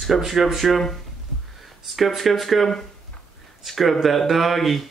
Scrub, scrub, scrub. Scrub, scrub, scrub. Scrub that doggy.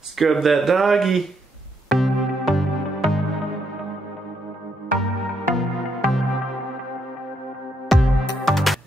Scrub that doggy.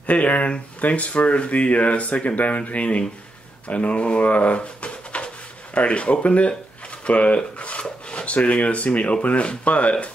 Hey Aaron, thanks for the uh, second diamond painting. I know uh, I already opened it, but so you're gonna see me open it, but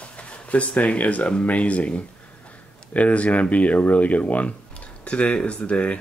this thing is amazing. It is gonna be a really good one. Today is the day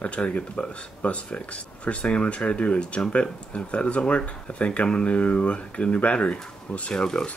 I try to get the bus bus fixed. First thing I'm gonna try to do is jump it, and if that doesn't work, I think I'm gonna get a new battery. We'll see how it goes.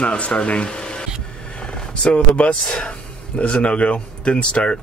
Not starting. So the bus is a no-go. Didn't start.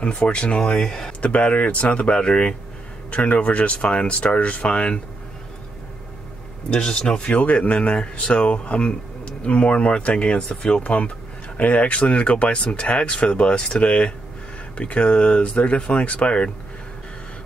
Unfortunately, the battery, it's not the battery. Turned over just fine, starter's fine. There's just no fuel getting in there. So I'm more and more thinking it's the fuel pump. I actually need to go buy some tags for the bus today because they're definitely expired.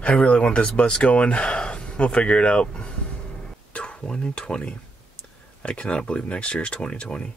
I really want this bus going. We'll figure it out. 2020. I cannot believe next year is 2020.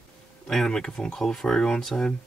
I gotta make a phone call before I go inside.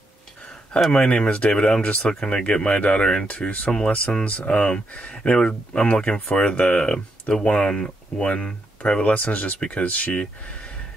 Hi, my name is David. I'm just looking to get my daughter into some lessons. Um, and it would I'm looking for the the one-on-one private lessons just because she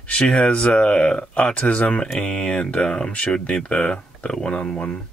she has uh, autism and um, she would need the the one-on-one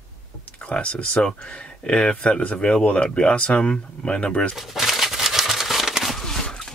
classes. So if that is available, that would be awesome. My number is.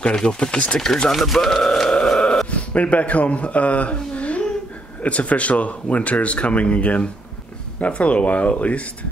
Gotta go put the stickers on the bus. Made it back home. Uh, it's official. Winter's coming again. Not for a little while, at least.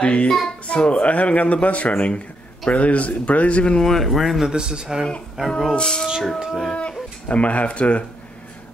The, so I haven't gotten the bus running. Braylee's, Braylee's even wearing the "This is how I roll" shirt today. I might have to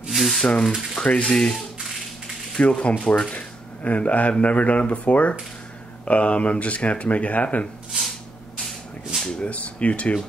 do some crazy fuel pump work, and I have never done it before. Um, I'm just gonna have to make it happen. Do this. YouTube,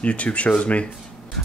YouTube shows me.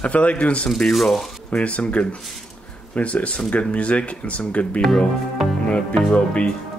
I feel like doing some B-roll. We need some good, we need some good music and some good B-roll. I'm gonna B-roll B. Do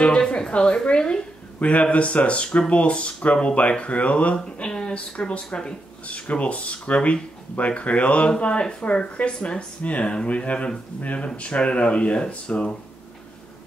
you want a different color, Braylee? We have this uh, Scribble Scrubble by Crayola. Uh, Scribble Scrubbie. Scribble Scrubbie by Crayola. We bought it for Christmas. Yeah, and we haven't we haven't tried it out yet, so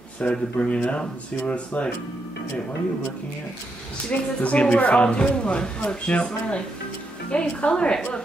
decided to bring it out and see what it's like. Hey, what are you looking at? She thinks it's This cool gonna be we're all doing one. Look, she's Yep. smiling. Yeah, you color it. Look.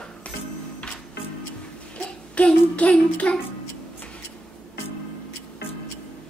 Gang, gang, gang.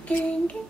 Gang, gang.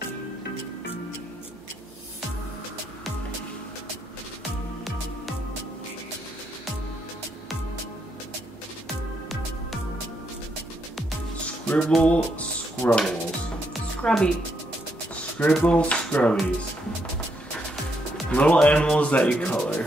Scribble Scrubbles. Scrubbie. Scribble Scrubbies. Little animals that you color.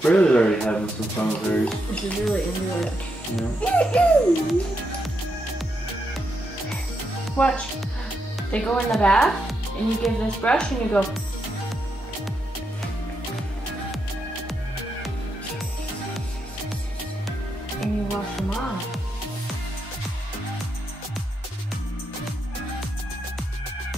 Braylee's already having some fun with hers. She's really into it. Yeah. Watch. They go in the bath, and you give this brush, and you go. And you wash them off.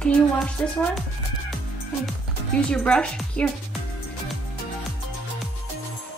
Can you wash this one? Hey, Use your brush. Here.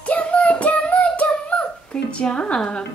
Dama, dama, dama. Good job.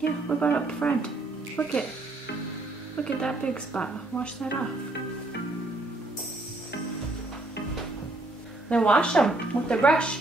Yeah, what about up front? Look at, look at that big spot. Wash that off. Then wash them with the brush.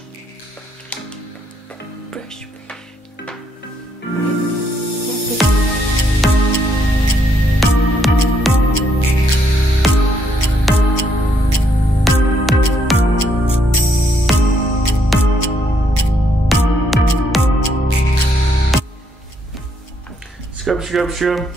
Scrub, scrub, scrub.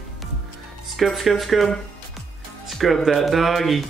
Scrub, scrub, scrub. Scrub that doggy.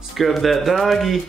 Scrub that doggy.